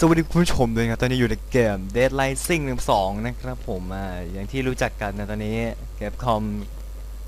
สวัสดีคุณผู้ชมด้วยครับ ตอนนี้อยู่ในเกม Dead Rising 2นะครับผมอ่าอย่างที่รู้จักกันนะตอนนี้เกมคอม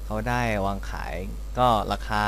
เขาได้วางขาย ก็ราคา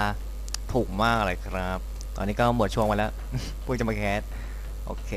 ถูกมากเลยครับ ตอนนี้ก็หมดช่วงมาแล้วพิ่งจะมาแคส โอเค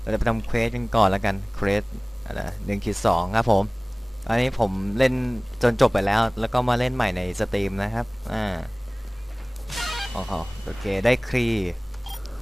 เราจะไปทำเควสกันก่อนแล้วกัน เควสอะไรหนึ่งขีดสองครับผม ตอนนี้ผมเล่นจนจบไปแล้ว แล้วก็มาเล่นใหม่ในสตรีมนะครับ อ่า โอ้โหโอเค ได้ครี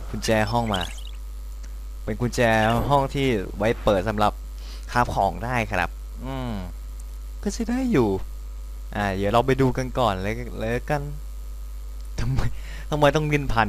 กุญแจห้องมา เป็นกุญแจห้องที่ไว้เปิดสำหรับคาบของได้ครับ อืมก็ใช้ได้อยู่ อ่า เดี๋ยวเราไปดูกันก่อนเลยเลยกันทำไมทำไมต้องเงินพัน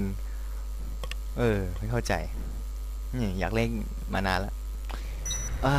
เออ ไม่เข้าใจนี่อยากเล่นมานานแล้วอ่า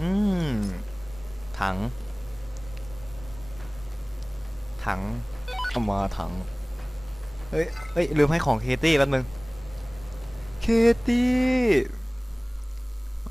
อืม ถัง ถังเอามาถัง เฮ้ยเฮ้ยลืมให้ของเคตี้แป๊บนึง เคตี้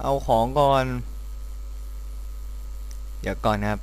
เอาของก่อน เดี๋ยวก่อนนะครับ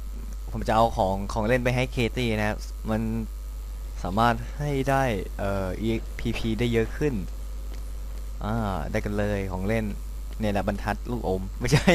ผมจะเอาของของเล่นไปให้เคตี้นะครับ มันสามารถให้ได้เอ่อ EPP ได้เยอะขึ้น อ่า ได้กันเลยของเล่น เนี่ยแหละบรรทัดลูกอม ไม่ใช่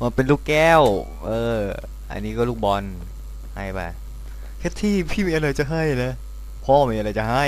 มันเป็นลูกแก้ว เออ อันนี้ก็ลูกบอล ให้ไปแค่ที่พี่มีอะไรจะให้นะ พ่อมีอะไรจะให้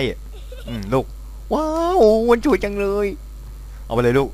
อืมลูก ว้าวมันจุยจังเลย เอาไปเลยลูก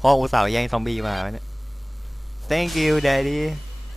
พ่ออุตส่าห์แย่งซอมบี้มาเนี่ย thank you daddy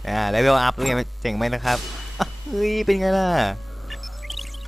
อ่า level up ด้วยไงเจ๋งไหมนะครับอะเฮ้ยเป็นไงล่ะ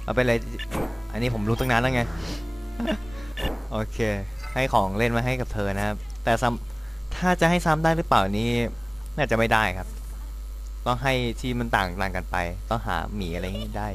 เอาไปเลย อันนี้ผมรู้ตั้งนานแล้วไง โอเค ให้ของเล่นมาให้กับเธอนะครับ แต่ซ้ำถ้าจะให้ซ้ำได้หรือเปล่านี่น่าจะไม่ได้ครับ ต้องให้ที่มันต่างต่างกันไป ต้องหาหมีอะไรนี้ได้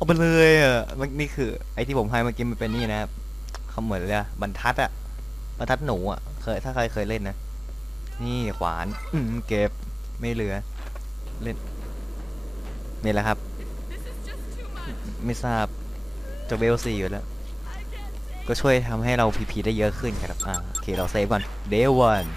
เอาไปเลยอะมันนี่คือ ไอที่ผมให้เมื่อกี้มันเป็นนี่นะครับเขาเหมือนเลยอะบรรทัดอะบรรทัดหนูอะเคยถ้าใครเคยเล่นนะ นี่ขวาน อืมเก็บไม่เหลือ เล่นนี่แหละครับ ไม่ทราบจะเวลซีอยู่แล้ว ก็ช่วยทำให้เราพีพีได้เยอะขึ้นครับอ่าโอเคเราเซฟก่อน day one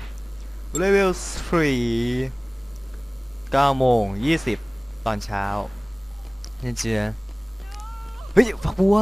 level 3 9โมง20 ตอนเช้านี่เจือ เฮ้ยฝักบัว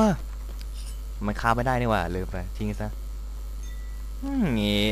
มันคาไม่ได้นี่หว่าลืมไปทิ้งซะงี้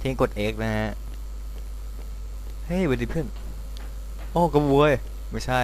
ทิ้งกด X นะฮะ เฮ้ยวัสดีเพื่อน โอ้กระบวย ไม่ใช่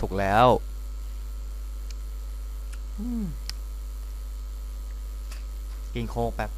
ถูกแล้วกินโคกแป๊บ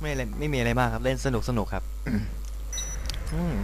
ไม่อะไรไม่มีอะไรมากครับ เล่นสนุกสนุกครับ อืม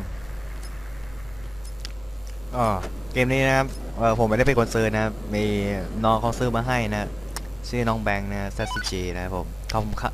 อ๋อเกมนี้นะครับเออผมไม่ได้เป็นคนซื้อนะครับมีน้องเขาซื้อมาให้นะชื่อน้องแบงค์นะซัสซิจีนะครับผมขอบคุณครับ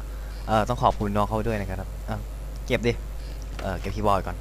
เออต้องขอบคุณน้องเขาด้วยนะครับอะเก็บดิเออเก็บคีย์บอร์ดก่อน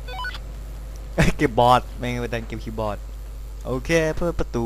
เก็บบอร์ดไม่งั้นไปดันเก็บคีย์บอร์ดโอเคเพิ่มประตู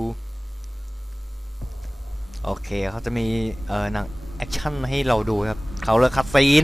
โอเคเขาจะมีเออหนังแอคชั่นให้เราดูครับเขาเลยคัดซีน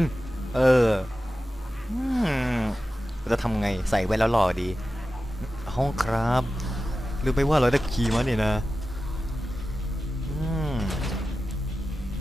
เออจะทำไงใส่ไว้แล้วหล่อดี ห้องครับลืมไปว่าเราได้คีย์มาเนี่ยนะอืม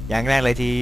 อย่างแรกเลยที่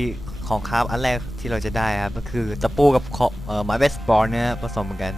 ของครับอันแรกที่เราจะได้ครับก็คือตะปูกับขอเอ่อไม้เบสบอลเนี่ยผสมกัน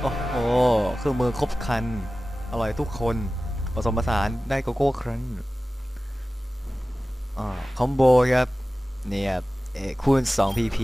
โอ้โหเครื่องมือครบครัน อร่อยทุกคนผสมผสานได้โกโก้ครั้นอ่าคอมโบครับเนี่ยเออคูณ 2 pp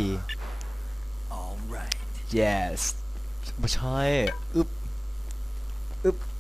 yes ไม่ใช่ อึบ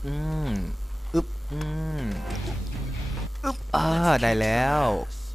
อึบอืมอึบอืมอึบอ่าได้แล้ว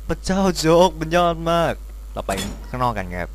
พระเจ้าโจ๊กมันยอดมาก เราไปข้างนอกกันครับ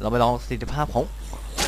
เราไปลองประสิทธิภาพของ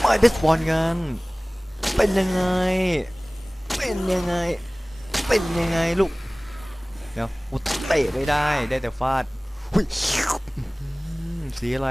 ไม้เบสบอลกัน เป็นยังไง เป็นยังไง เป็นยังไงลูก เดี๋ยวกูเตะไม่ได้ ได้แต่ฟาดหุยอืมสีอะไร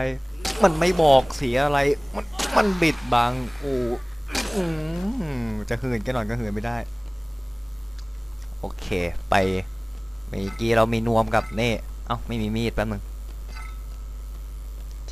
มันไม่บอกสีอะไร มัน มันบิดบัง โอ้อืม จะหืนกันหน่อยก็หืนไม่ได้ โอเค ไปเมื่อกี้เรามีนวมกับเน่เอ้าไม่มีมีดแป๊บนึง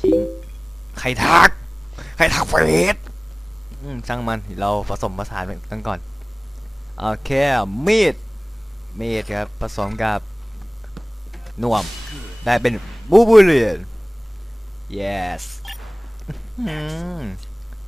ทิ้งใครทักใครทักเฟสอืมช่างมันเราผสมผสานกันก่อนโอเคมีดมีดครับผสมกับนวม ได้เป็นบูบูเลียน yes อืม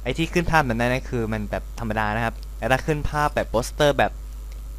ไอที่ขึ้นภาพแบบนั้นนะคือมันแบบธรรมดานะครับแต่ถ้าขึ้นภาพแบบโปสเตอร์แบบ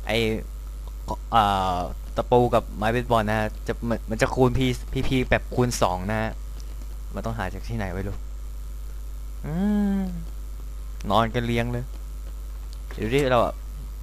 ไออ่าตะปูกับไม้เบสบอลนะจะมันมันจะคูณพีพีพีแบบคูณสองนะฮะมันต้องหาจากที่ไหนไว้รู้อืมนอนกันเลี้ยงเลยเดี๋ยวดิเรา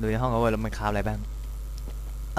ดูในห้องเอาไว้แล้วมันคาบอะไรบ้าง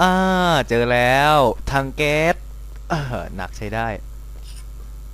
อ่าเจอแล้วทางแก๊สเออหนักใช้ได้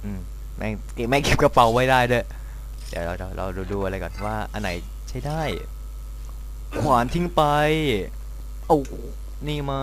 อืมแม่งแม่งเก็บกระเป๋าไว้ได้ด้วย เดี๋ยวเราเราดูดูอะไรก่อนว่าอันไหนใช้ได้ ขวานทิ้งไป เอานี่มา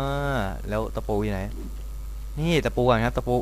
แล้วตะปูอยู่ไหน นี่ตะปูก่อนครับตะปู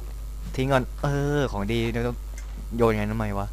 ทิ้งก่อน เออ ของดีเราต้องโยนยังไงทำไมวะ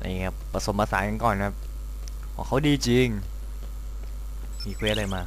นี่ครับผสมผสานกันก่อนนะครับของเขาดีจริง มีเควสอะไรมา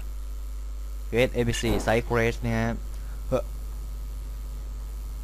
เควส ABC ไซส์เควสเนี่ยฮะเฮ้อ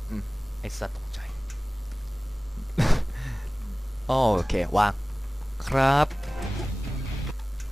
อไอสัตว์ตกใจ โอเควางครับ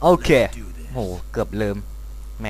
โอเคโหเกือบลืมแหม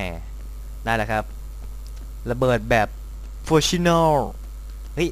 ได้แล้วครับระเบิดแบบฟอร์ชินอลเฮ้ย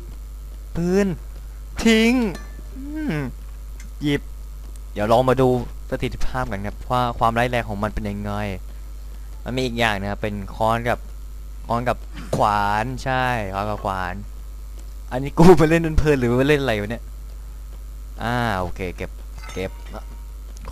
ปืนทิ้งหยิบ เดี๋ยวลองมาดูประสิทธิภาพกันครับว่าความร้ายแรงของมันเป็นยังไง มันมีอีกอย่างนะครับเป็นค้อนกับค้อนกับขวานใช่ค้อนกับขวาน อันนี้กูมาเล่นเพลินหรือมาเล่นอะไรวะเนี่ย อ่าโอเคเก็บเก็บ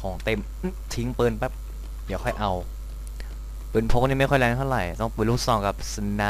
ของเต็มทิ้งปืนแป๊บเดี๋ยวค่อยเอาปืนพกนี่ไม่ค่อยแรงเท่าไหร่ต้องปืนลูกซองกับสไน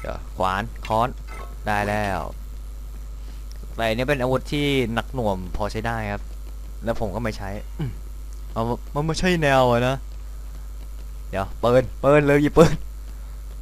เดี๋ยวขวานค้อนได้แล้วแต่อันนี้เป็นอาวุธที่หนักหน่วงพอใช้ได้ครับ แล้วผมก็ไม่ใช้อืมเอามันไม่ใช่แนวนะ เดี๋ยวปืนปืนเลยหยิบปืน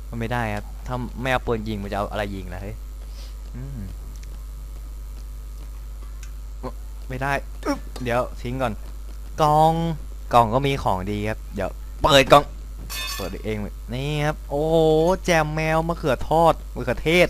มันไม่ได้ครับถ้าไม่เอาปืนยิงมันจะเอาอะไรยิงล่ะเฮ้ยอืม ไม่ได้อึ๊บเดี๋ยวทิ้งก่อน กล่องกล่องก็มีของดีครับ เดี๋ยวเปิดกล่อง เปิดเองนี่ครับ โอ้โหแจมแมวมะเขือทอดมะเขือเทศ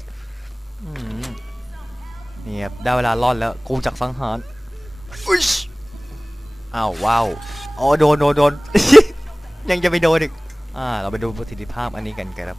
นี่ครับได้เวลารอดแล้วกูจากสังหารอุ๊ยอ้าวว้าวอ๋อโดนโดนโดนยังจะไปโดนอีกอ่า เราไปดูประสิทธิภาพอันนี้กันครับ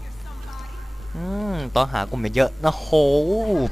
อืมต้องหากลุ่มเยอะๆนะโห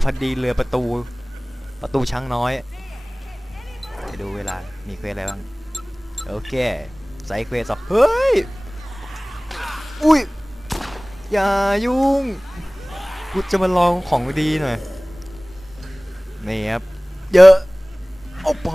พอดีเลยประตู ประตูช้างน้อย ดูเวลา มีเควสอะไรบ้าง โอเคใส่เควสสองเฮ้ย อุ้ย อย่ายุ่ง กูจะมาลองของดีหน่อย นี่ครับ เยอะเอาไป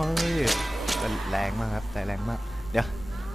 แรงมากครับแต่แรงมาก เดี๋ยว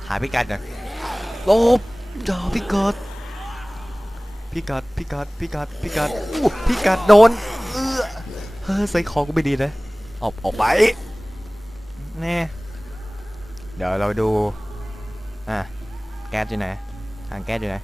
หาพิกัดก่อนลบอย่าพิกัดพิกัดพิกัดพิกัดพิกัดอู้พิกัดโดน เออเฮ้ยใส่ของกูไม่ดีนะ ออกออกไป น่เดี๋ยวเราดู อะ แก๊สอยู่ไหน ทางแก๊สอยู่ไหน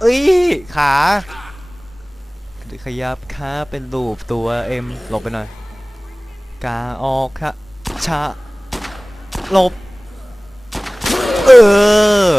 เอ้ย ขา ขยับขาเป็นรูปตัวเอ็มหลบไปหน่อย กาออกค่ะชะหลบ เออ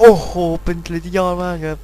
โอ้โห เป็นอะไรที่ยอดมากครับ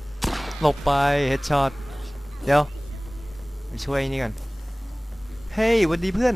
หลบไปเฮดช็อต เดี๋ยวช่วยนี่ก่อน เฮ้ยวันดีเพื่อน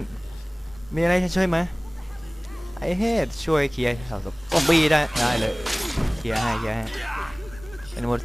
มีอะไรให้ช่วยไหม ไอ้เฮดช่วยเคลียร์แถวซอมบี้ได้ได้เลยเคลียร์ให้เคลียร์ให้เป็นมด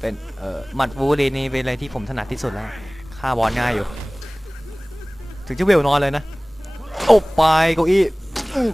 เป็นเอ่อหมัดวูลีนี่เป็นอะไรที่ผมถนัดที่สุดแล้วฆ่าบอลง่ายอยู่ ถึงจะเวลนอนเลยนะโอ้ไปเก้าอี้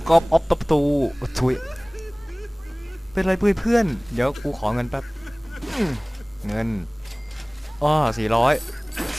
กอบออฟประตูโอ้ชุยเป็นไรเพื่อนเพื่อนเดี๋ยวกูขอเงินแป๊บเงินอ้อสี่ร้อย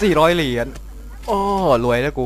สี่ร้อยเหรียญอ้อรวยแล้วกู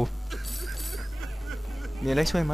มีอะไรช่วยไห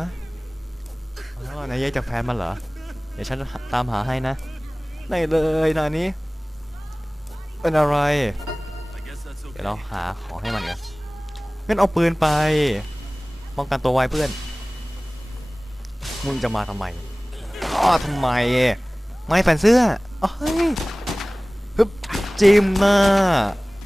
มอ๋อนายแยกจากแฟนมันเหรอ เดี๋ยวฉันตามหาให้นะไหนเลยนานี้ เป็นอะไร เดี๋ยวเราหาของให้มันกันงั้นเอาปืนไป ป้องกันตัวไว้เพื่อน มึงจะมาทำไมอ้อทำไม ไม่แฟนเสื้อเอ้ยฮึบจิ้มหน้า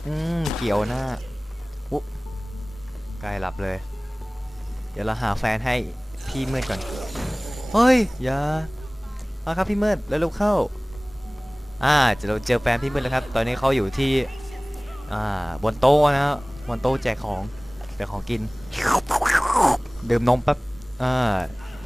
อืม เกี่ยวหน้าอุ๊บใกล้หลับเลย เดี๋ยวเราหาแฟนให้พี่เมืดก่อน เฮ้ย อย่ามาครับพี่เมืดแล้วเร็วเข้า อ่าจะเราเจอแฟนพี่เมืดแล้วครับ ตอนนี้เขาอยู่ที่ อ่า บนโต๊ะนะครับบนโต๊ะแจกของแจกของกิน ดื่มนมแป๊บ อ่า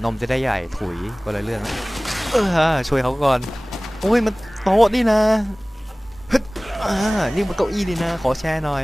นมจะได้ใหญ่ถุยก็เลยเรื่องเออช่วยเขาก่อน โอ้ย มันโต๊ะนี่นะฮึอ่า นี่มันเก้าอี้นี่นะ ขอแชร์หน่อย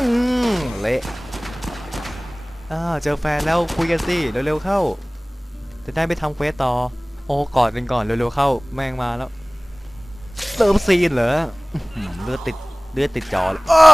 อืมเละอ่าเจอแฟนแล้วคุยกันสิ เร็วๆเข้า จะได้ไปทำเควสต่อ โอ้กอดกันก่อนเร็วๆเข้าแม่งมาแล้ว เติมซีนเหรอเลือดติดเลือดติดจอเลยอ้า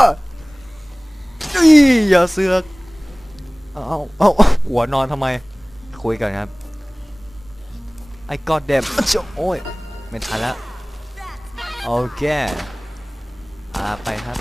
อี้อย่าเสือกเอาเอาเอาหัวนอนทำไม คุยกันครับไอ้กอดเดมโอ้ยไม่ทันแล้วโอเคพาไปครับ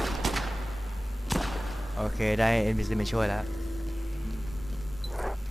โอเค ได้ NPC มาช่วยแล้ว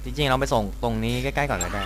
จริงๆ เราไปส่งตรงนี้ใกล้ๆก่อนก็ได้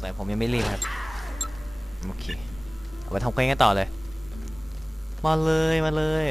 แต่ผมยังไม่รีบครับ โอเคเอาไปทำเพลงกันต่อเลย มาเลยมาเลย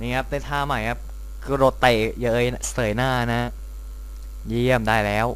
นี่ครับได้ท่าใหม่ครับกระโดดเตะเยยเสยหน้านะ เยี่ยมได้แล้ว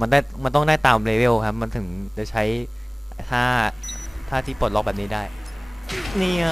มันได้มันต้องได้ตามเลเวลครับ มันถึงจะใช้ท่าท่าที่ปลดล็อกแบบนี้ได้ นี่ไง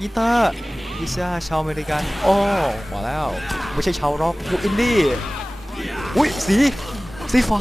กีตาร์ กีตาร์ชาวอเมริกัน โอ้ มาแล้ว ไม่ใช่ชาวร็อกอินดี้ อุ้ยสี สีฟ้า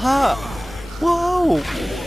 ว้าว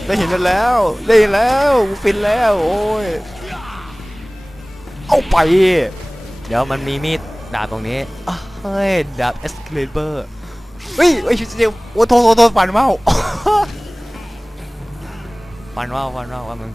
ได้เห็นกันแล้ว ได้เห็นแล้ว ฟินแล้ว โอ้ย เอาไป เดี๋ยวมันมีมีดดาบตรงนี้เฮ้ย ดาบเอสเคลเบอร์เฮ้ยไอ้ชิเดียวโอ้โทโทโทฟันเมาฟันเมาฟันเมาว่ามึง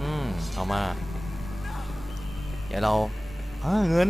อืมเอามา เดี๋ยวเรา อ่าเงิน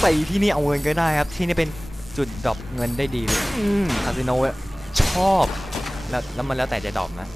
ใส่ที่นี่เอาเงินก็ได้ครับ ที่นี่เป็นจุดดรอปเงินได้ดีเลยอืมคาสิโนอะชอบแล้วแล้วมันแล้วแต่จะดรอปนะ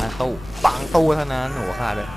บางตู้บางตู้เท่านั้นหัวขาดเลย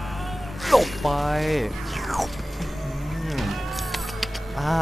ลงไปอืมอ่า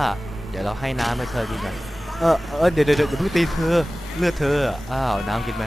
เดี๋ยวเราให้น้ำไปเธอกินกันเออเออเดี๋ยวเดี๋ยวเดี๋ยวเพิ่งตีเธอเลือดเธออะอ้าวน้ำกินไหม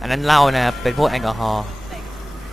อันนั้นเหล้านะครับเป็นพวกแอลกอฮอล์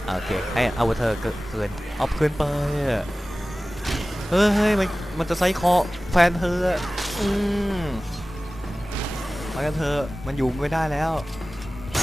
อ่าโอเคให้เอาเธอเกินเกินเอาเกินไปอะ เฮ้ยเฮ้ยมันมันจะไซคอแฟนเธออะอืมไปกันเธอมันอยู่ไม่ได้แล้ว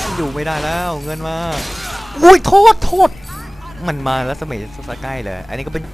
มันอยู่ไม่ได้แล้วเงินมาอุ้ยโทษโทษมันมาแล้วสมัยสใกล้เลย อันนี้ก็เป็น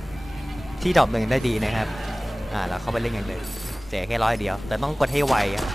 ที่ดรอปหนึ่งได้ดีนะครับ อ่าเราเข้าไปเล่นกันเลยเสียแค่ร้อยเดียว แต่ต้องกดให้ไวอะ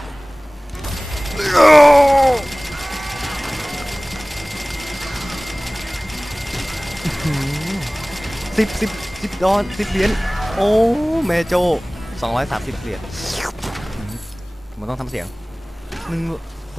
สิบสิบสิบดอนสิบเหรียญ โอ้แม่โจสองร้อยสามสิบเหรียญมันต้องทำเสียงหนึ่ง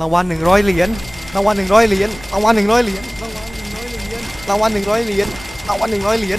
รางวัลหนึ่งร้อยเหรียญรางวัลหนึ่งร้อยเหรียญรางวัลหนึ่งร้อยเหรียญรางวัลหนึ่งร้อยเหรียญรางวัลหนึ่งร้อยเหรียญรางวัลหนึ่งร้อยเหรียญ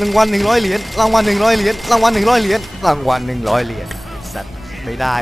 รางวัลหนึ่งร้อยเหรียญรางวัลหนึ่งร้อยเหรียญรางวัลหนึ่งร้อยเหรียญรางวัลหนึ่งร้อยเหรียญสัตว์ไม่ได้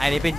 อันนี้เป็น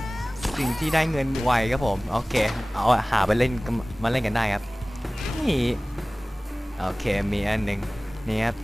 สิ่งที่ได้เงินไวครับผมโอเคเอาอะหาไปเล่นกันมาเล่นกันได้ครับนี่โอเคมีอันหนึ่งนี่ครับ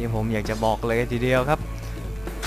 ที่ผมอยากจะบอกเลยทีเดียวครับ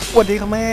สวัสดีครับแม่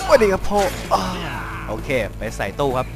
สวัสดีครับพ่ออ้าวโอเค ไปใส่ตู้ครับ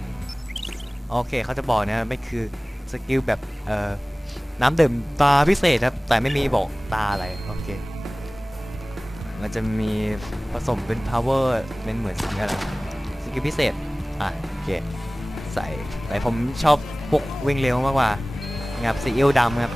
โอเคเขาจะบอกนะไม่คือสกิลแบบเอ่อน้ำดื่มตาพิเศษครับ แต่ไม่มีบอกตาอะไร โอเค มันจะมีผสมเป็น power เป็นเหมือนสิ่งอะไรสกิลพิเศษ อะ โอเค ใส่ แต่ผมชอบพวกวิ่งเร็วมากกว่านะครับซีอิ๊วดำครับ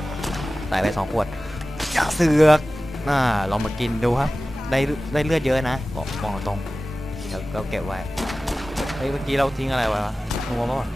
ใส่ไปสองขวดอย่าเสือก อ่าลองมากินดูครับ ได้ได้เลือดเยอะนะบอกบอกตรงเดี๋ยวเราเก็บไว้เฮ้ยเมื่อกี้เราทิ้งอะไรไว้วะนัวปะวะ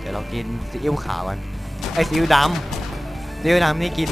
เดี๋ยวเรากินซีอิ๊วขาวกันไอ้ซีอิ๊วดำซีอิ๊วดำนี่กิน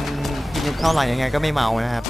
กินเท่าไหร่ยังไงก็ไม่เมานะครับ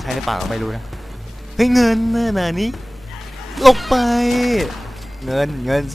ใช่หรือเปล่าก็ไม่รู้นะเฮ้ยเงินเน่ะนี่ลงไปเงินเงิน400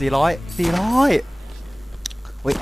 400เฮ้ย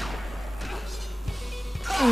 อื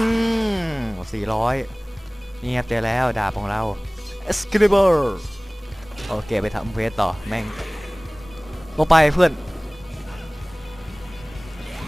ม400 นี่ครับเจอแล้วดาบของเรา Excalibur โอเคไปทำเพจต่อแม่งลงไปเพื่อน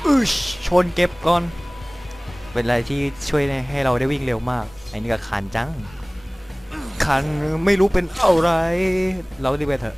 อึชชนเก็บก่อน เป็นอะไรที่ช่วยให้เราได้วิ่งเร็วมาก ไอ้นี่ก็คันจัง คันไม่รู้เป็นอะไร เราดีไปเถอะ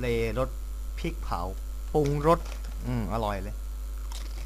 เลรสพริกเผา ปรุงรสอืมอร่อยเลย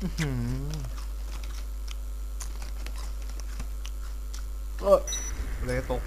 อื้อหือเออเลยตก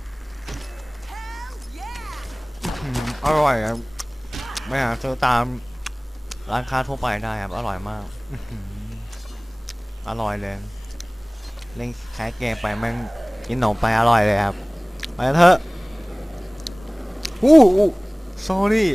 อื้อหืออร่อยครับไม่หาซื้อตามร้านค้าทั่วไปได้ครับ อร่อยมากอื้อหืออร่อยเลย เล่นแค่เกมไปแม่งกินขนมไปอร่อยเลยครับ ไปเถอะอู้อู้ sorry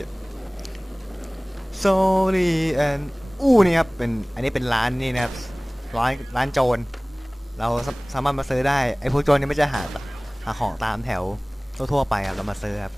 sorry and อู้นี่ครับเป็นอันนี้เป็นร้านนี่นะครับร้านร้านโจร เราสาสามารถมาซื้อได้ไอ้พวกโจรนี่ไม่จะหาหาของตามแถวทั่วๆไปครับเรามาซื้อครับ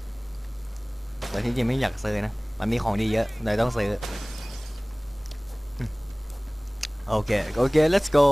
แต่ที่จริงไม่อยากซื้อนะมันมีของดีเยอะเลยต้องซื้อโอเคโอเค let's go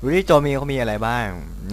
ดูที่โจมีเขามีอะไรบ้าง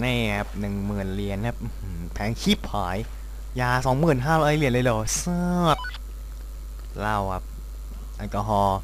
นี่ครับหนึ่งหมื่นเหรียญครับหือแพงชิบหาย ยาสองหมื่นห้าร้อยเหรียญเลยเหรอเสื้อ เหล้าครับแอลกอฮอล์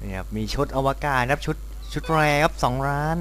นี่ครับมีชุดอวกาศครับชุดชุดแรครับสองร้าน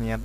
นี่ครับ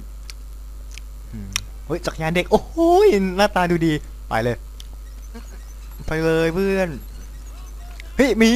เฮ้ยจักรยานเด็ก โอ้โหหน้าตาดูดี ไปเลย ไปเลยเพื่อน เฮ้ยมี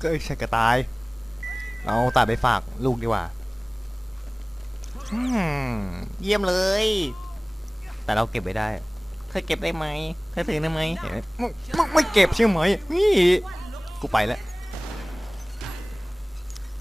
ก็ใช่กระตาย เอาตาไปฝากลูกดีกว่าเยี่ยมเลย แต่เราเก็บไว้ได้ ธอเก็บได้ไหมเธอถือได้ไหมเห็นไหมไม่ไม่ไม่เก็บใช่ไหมนี่กูไปแล้ว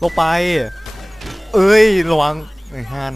ลงไป เอ้ยระวังไอ้ฮัน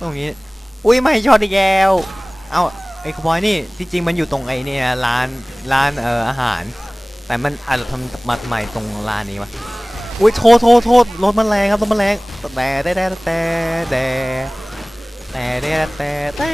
ตรงนี้ อุ้ยไม่ช็อตอีกแล้วเอาไอ้ขบอยนี่ที่จริงมันอยู่ตรงไอ้เนี่ยร้านร้านเอ่ออาหาร แต่มันอาจจะทำมาใหม่ตรงร้านนี้วะอุ้ยโทษโทษโทษรถมันแรงครับรถมันแรงแต่แต่แต่แต่แต่แต่แต่แต่แต่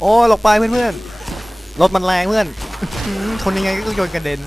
โอ้หลบไปเพื่อนเพื่อนๆรถมันแรงเพื่อนอื้อหือชนยังไงก็โยนกระเด็น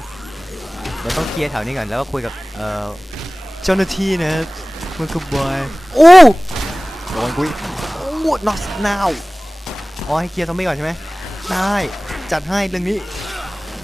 เดี๋ยวต้องเคลียร์แถวนี้ก่อนแล้วก็คุยกับเอ่อเจ้าหน้าที่นะคุณกบอยโอ้โดนกุยโอ้ not now อ๋อให้เคลียร์ซอมบี้ก่อนใช่ไหมได้จัดให้เรื่องนี้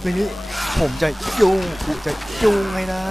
เรื่องนี้ผมจะยุ่งกูจะยุ่งให้ได้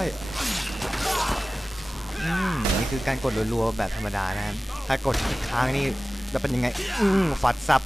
อืมนี่คือการกดรัวๆแบบธรรมดานะครับถ้ากดอีกครั้งนี่จะเป็นยังไงอืมฟัดซับ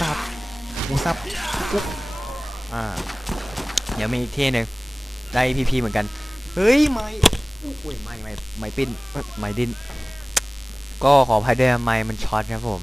ซับหมูซับอุ๊บอ่าเดี๋ยวมีอีกที่หนึ่งได้พีพีเหมือนกัน เฮ้ยไม่อุ้ยไม่ไม่ไม่ปิ้นไม่ดิ้นก็ขออภัยด้วยไม่มันช็อตครับผม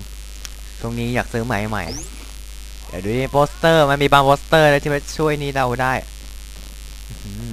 ตรงนี้อยากซื้อไม้ใหม่เดี๋ยวดูดิโปสเตอร์มันมีบางโปสเตอร์แล้วที่มาช่วยนี่เราได้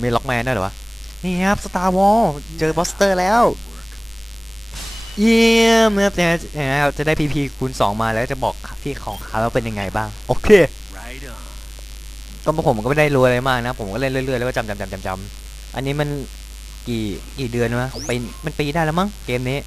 มีล็อกแมนด้วยหรอวะนี่ครับสตาร์วอลเจอโปสเตอร์แล้ว เยี่ยมนะครับเนี่ยนะครับจะได้พีพีคูณ2มาแล้วจะบอกที่ของเขาว่าเป็นยังไงบ้าง โอเคก็ผมก็ไม่ได้รู้อะไรมากนะ ผมก็เล่นเรื่อยๆแล้วก็จำจำจำจำจำอันนี้มันกี่กี่เดือนวะปมันปีได้แล้วมั้งเกมนี้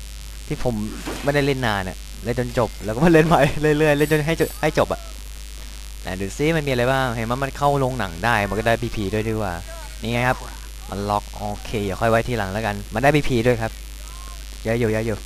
ที่ผมไม่ได้เล่นนานอะเล่นจนจบแล้วก็มาเล่นใหม่เรื่อยๆเล่นจนให้จบให้จบอะไหนดูซิมันมีอะไรบ้างเห็นว่ามันเข้าลงหนังได้มันก็ได้พีพีด้วยด้วยว่านี่ไงครับ มันล็อกโอเคเดี๋ยวค่อยไว้ทีหลังแล้วกัน มันได้พีพีด้วยครับเยอะอยู่เยอะอยู่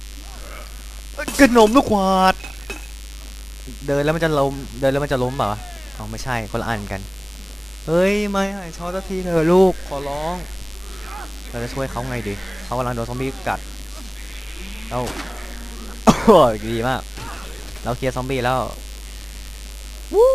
กระหนมลูกขวาด เดินแล้วมันจะล้ม เดินแล้วมันจะล้มเปล่าวะเอาไม่ใช่คนละอันกัน เฮ้ยไม่หายช็อตสักทีเถอลูกขอร้อง เราจะช่วยเขาไงดีเขากำลังโดนซอมบี้กัดเราโอ้ดีมาก เราเคลียร์ซอมบี้แล้ววู้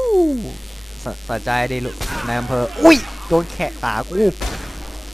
สสะใจดีลูกนายอำเภอ อุ้ยโดนแขะตากู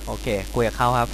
โอเคคุยกับเขาครับ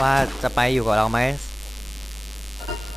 ว่าจะไปอยู่กับเราไหม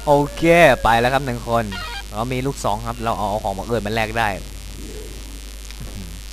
โอเค ไปแล้วครับหนึ่งคนเรามีลูกสองครับ เราเอาของมาเอิญมันแลกได้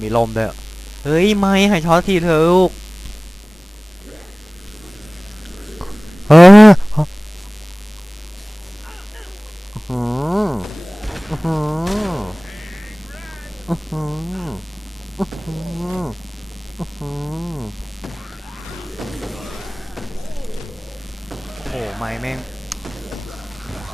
มีลมด้วย เฮ้ย ไม่ให้ช็อตทีเถอะลูก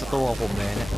ตรเป็นศัตรูของผมเลยเนี่ย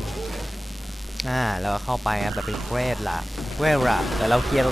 อ่าเราเข้าไปครับแต่เป็นเกรดละเกรละแต่เราเคลียร์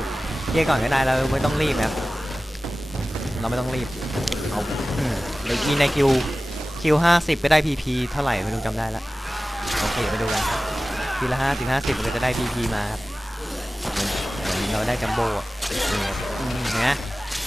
เคลียร์ก่อนก็ได้เราไม่ต้องรีบนะครับเราไม่ต้องรีบเอาเดี๋ยวอีในคิวคิวห้าสิบก็ได้พีพีเท่าไหร่ไม่รู้จำได้ละโอเคไปดูกันทีละห้าสิบห้าสิบมันก็จะได้พีพีมาครับเราได้จัมโบ้อะนี่ครับอืมเห็นไหม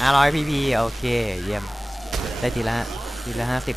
ห้าร้อยพีพีโอเคเยี่ยมได้ทีละทีละห้าสิบ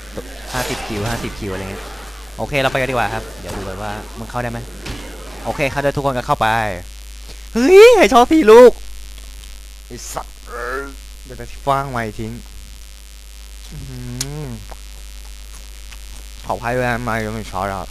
ห้าสิบคิวห้าสิบคิวอะไรเงี้ย โอเคเราไปกันดีกว่าครับ เดี๋ยวดูกันว่ามันเข้าได้ไหมโอเคครับเดี๋ยวทุกคนก็เข้าไป เฮ้ยให้ชอบพี่ลูกไอ้สัตว์เดี๋ยวจะฟางไว้ทิ้งอื้อหือขอพายแวนมายังไม่ช็อตอะ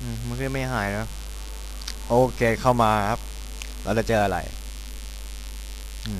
อืมมันก็ไม่หายนะ โอเคเข้ามาครับ เราจะเจออะไร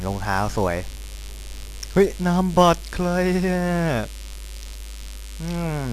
รองเท้าสวย เฮ้ยนามบัตรใครเนี่ยอืม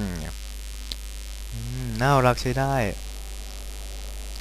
น่ารักใช้ได้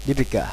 ริเบกา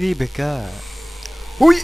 ริเบกาหุย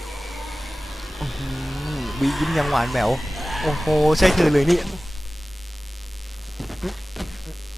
อื้อหือวียิ้มยังหวานแหววโอ้โห ใช่เธอเลยนี่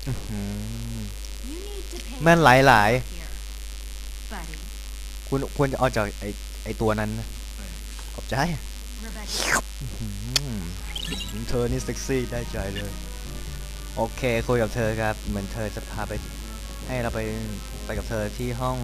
อื้อหือ You need to pay แม่นหลายหลายคุณควรจะเอาจากไอไอตัวนั้นนะขอบใจ เธอนี่เซ็กซี่ได้ใจเลย โอเคคุยกับเธอครับ เหมือนเธอจะพาไปให้เราไปไปกับเธอที่ห้อง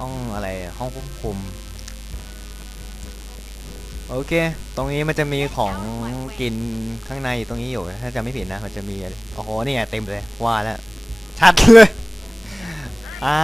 ห้องอะไรห้องควบคุม โอเค ตรงนี้มันจะมีของกินข้างในตรงนี้อยู่ ถ้าจะไม่ผิดนะ มันจะมีโอ้โหนี่ไงเต็มเลยว่าแล้วชัดเลยอ่า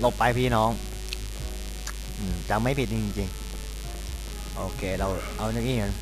หลบไปพี่น้องจำไม่ผิดจริงๆ โอเคเราเอาอย่างนี้กัน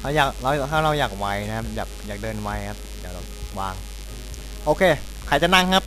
เราอยากเราถ้าเราอยากไวนะครับอยากอยากเดินไวครับเดี๋ยวเราวาง โอเคใครจะนั่งครับ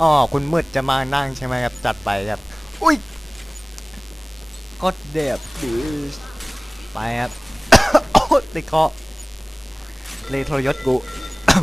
อ๋อคุณมืดจะมานั่งใช่ไหมครับจัดไปครับอุ้ยก็เด็บดือไปครับโอ้ติดคอเลยทรยศกู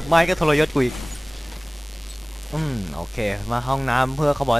ไม่ก็ทรยศกูอีก อืมโอเค มาห้องน้ำเพื่อเขาบอก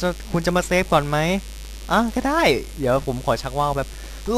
จะคุณจะมาเซฟก่อนไหมอะก็ได้ เดี๋ยวผมขอชักว่าวแบบ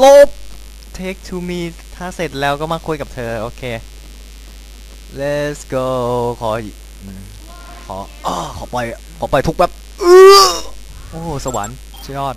ลบ take to me ถ้าเสร็จแล้วก็มาคุยกับเธอ โอเค let's go ขอ ขออขอปล่อยขอปล่อยทุกแบบอือโอ้ สวรรค์สุดยอด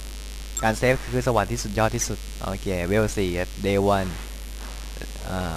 การเซฟคือสวรรค์ที่สุดยอดที่สุด โอเค เวลสี่ day one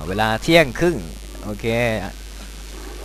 เวลาเที่ยงครึ่ง โอเค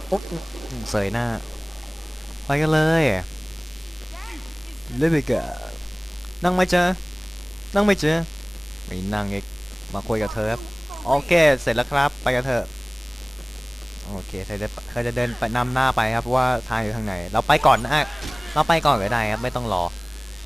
โอ๊เสยหน้า ไปกันเลยเลบิกะนั่งไหมจ๊ะนั่งไหมจ๊ะ ไม่นั่งเอกมาคุยกับเธอครับโอเค เสร็จแล้วครับ ไปกันเถอะโอเคเธอจะเธอจะเดินไปนำหน้าไปครับว่าทางอยู่ทางไหน เราไปก่อนนะเราไปก่อนก็ได้ครับ ไม่ต้องรอ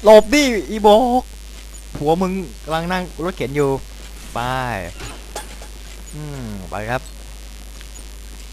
หลบดิอีโบกผัวมึงกำลังนั่งรถเข็นอยู่ไปอืมไปครับ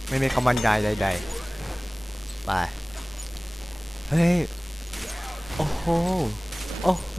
ไม่มีคำบรรยายใดๆไปเฮ้ยโอ้โหโอ้โห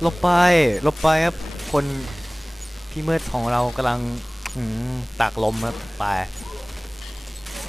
หลบไปหลบไปครับ คนพี่มืดของเรากำลังตากลมครับไป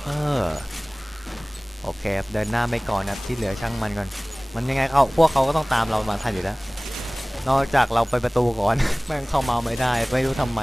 เออโอเคเดินหน้าไปก่อนนะที่เหลือช่างมันก่อน มันยังไงเขาพวกเขาก็ต้องตามเรามาทันอยู่แล้ว นอกจากเราไปประตูก่อน แม่งเข้ามาไม่ได้ ไม่รู้ทำไม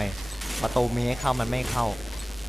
ประตูมีให้เข้ามันไม่เข้า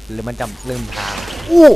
หรือมันจำลืมทางอู้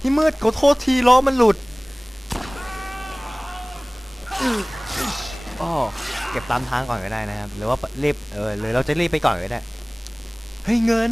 พี่มืดขอโทษทีล้อมันหลุด อ๋อเก็บตามทางก่อนก็ได้นะครับ หรือว่ารีบเออหรือเราจะรีบไปก่อนก็ได้เฮ้ยเงิน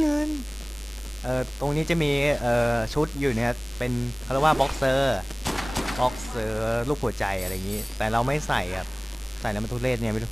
เงินเอ่อตรงนี้จะมีเอ่อชุดอยู่เนี่ยเป็นเขาเรียกว่าบ็อกเซอร์บ็อกเซอร์รูปหัวใจอะไรอย่างนี้ แต่เราไม่ใส่ครับใส่แล้วมันทุเรศเนี่ยไม่รู้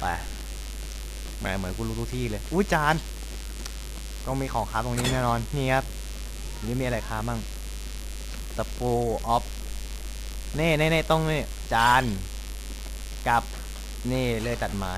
ไปแหมเหมือนกูรู้ทุกที่เลยอุ้ยจานต้องมีของค้าตรงนี้แน่นอนนี่ครับนี่มีอะไรค้ามั่งตะปูออฟ น่เน่เน่ต้องนี่จานกับนี่เลยตัดไม้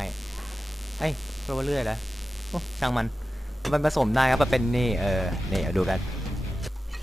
เอ้ยเรียกว่าเลื่อยแล้วช่างมัน มันผสมได้ครับมันเป็นนี่เออนี่เอาดูกัน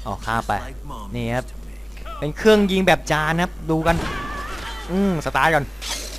ออกข้ามไปนี่ครับเป็นเครื่องยิงแบบจานครับ ดูกัน อืมสตาร์ทก่อน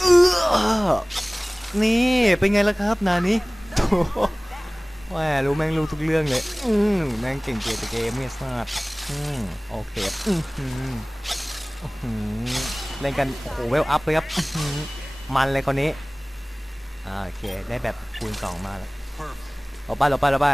ออนี่เป็นไงล่ะครับ นานี้โถ่แหมรู้แม่งรู้ทุกเรื่องเลย อืมแม่งเก่งเกมเกมไม่ทราอืมโอเคอืม เล่นกัน โอ้โหเวลอัพเลยครับ มันเลยคนนี้อ่าโอเค ได้แบบคูณสองมาแล้วเราไปเราไปเราไป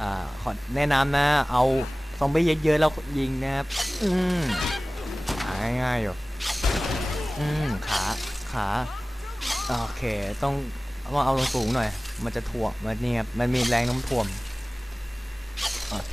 อ่าขอแนะนำนะ เอาซอมบี้เยอะๆแล้วยิงนะครับ อืมง่ายๆอยู่อืมขาขาโอเค ต้องต้องเอาลงสูงหน่อย มันจะถ่วงมันเนี่ยมันมีแรงโน้มถ่วงโอเค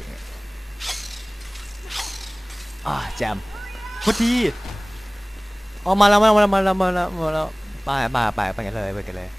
อ่าแจม พอดีออกมาแล้วมาแล้วมาแล้วมาแล้วมาแล้วไปไปไปไปกันเลยไปกันเลย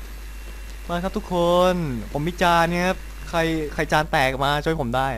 มาครับทุกคนผมมีจานเนี่ยครับใครใครจานแตกมาช่วยผมได้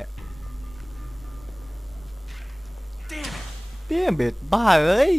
เปี้ยเบ็ดบ้าเอ้ย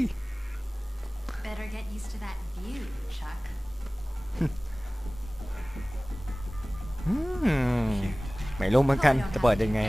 ไม่รู้เหมือนกันจะเปิดยังไง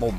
ปุ่ม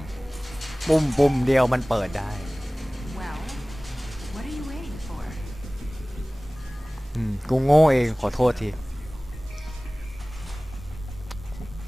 ปุ่มปุ่มเดียวมันเปิดได้ Well, what are you waiting for? อืม กูโง่เองขอโทษที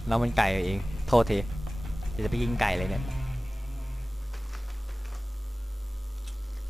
เรามันไก่เอง โทษทีเดี๋ยวจะไปยิงไก่เลยเนี่ย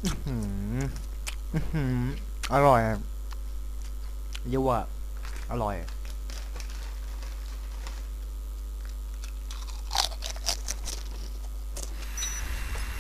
อื้อหืออื้อหืออร่อยอะยั่วอร่อย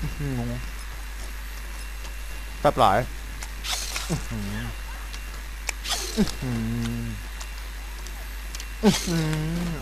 อื้อหือแซ่บหลาย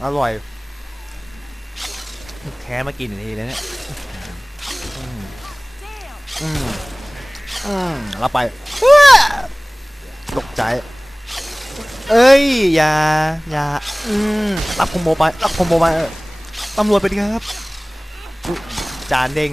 อร่อย แค่มากินทีแล้วเนี่ยอืมอืมอืมรับไปตกใจ เอ้ย อย่า อย่า อืมรับคอมโบไป รับคอมโบไปตำรวจไปดิครับ จานเด้ง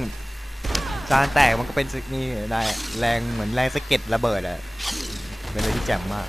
จานแตกมันก็เป็นสนี่ได้แรงเหมือนแรงสะเก็ดระเบิดอะเป็นอะไรที่แจ่มมาก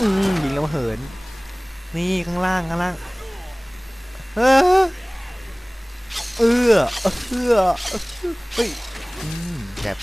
อืมยิงแล้วเหิน นี่ข้างล่างข้างล่างเออเออเออเฮ้ยเจ็บ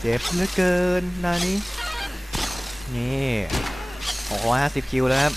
เจ็บเหลือเกินนานี้นี่หกร้อยห้าสิบคิวแล้วครับ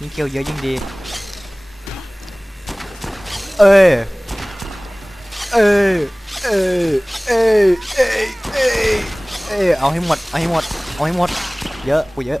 ยิ่งคิวเยอะยิ่งดี เอ้ย เอ้ยเอ้ยเอ้ยเอ้ยเอเอเอาให้หมด เอาให้หมด เอาให้หมด เยอะ กูเยอะ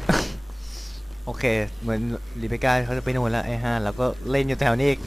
โอเค เหมือนรีเบก้าเขาจะไปนู่นแล้วไอ้ห้าแล้วก็เล่นอยู่แถวนี้อีก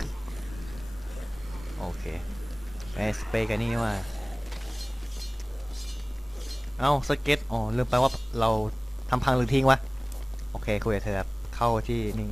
โอเคไปสเปกันนี่ว่า เอ้าสเก็ต อ๋อลืมไปว่าเราทำพังหรือทิ้งวะ โอเค คุยกับเธอครับ เข้าที่นี่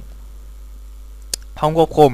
ห้องควบคุม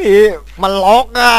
อีมันล็อกอะ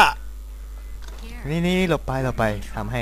นี่นี่เราไปเราไปทำให้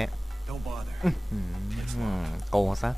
Don't bother. อืมโกงซะ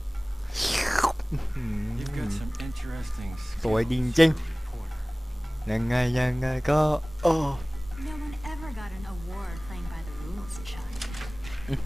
อืม You've got some interesting สวย skills, จริง reporter. ๆยังไงยังไงก็โอ้ No one ever got an award playing by the rules, Chuck.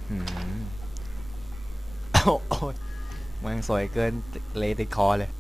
หืมโอ้ยมันสวยเกินเลยติดคอเลย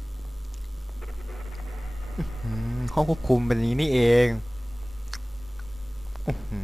อื้อหือห้องควบคุมเป็นอย่างนี้นี่เองอื้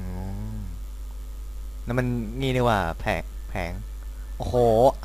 อหือนั่นมันนี่นี่ว่าแผงแผง โอ้โห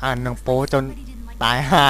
อ่านหนังโป๊จน Somebody didn't like ตายห่า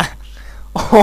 โอ้โห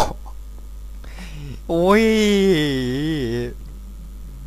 โอ้ย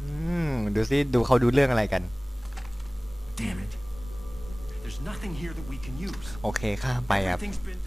อืมดูสิดูเขาดูเรื่องอะไรกัน Damn it. There's nothing here that we can use. โอเคข้ามไปครับ Everything's been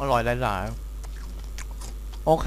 อร่อยหลายๆโอเค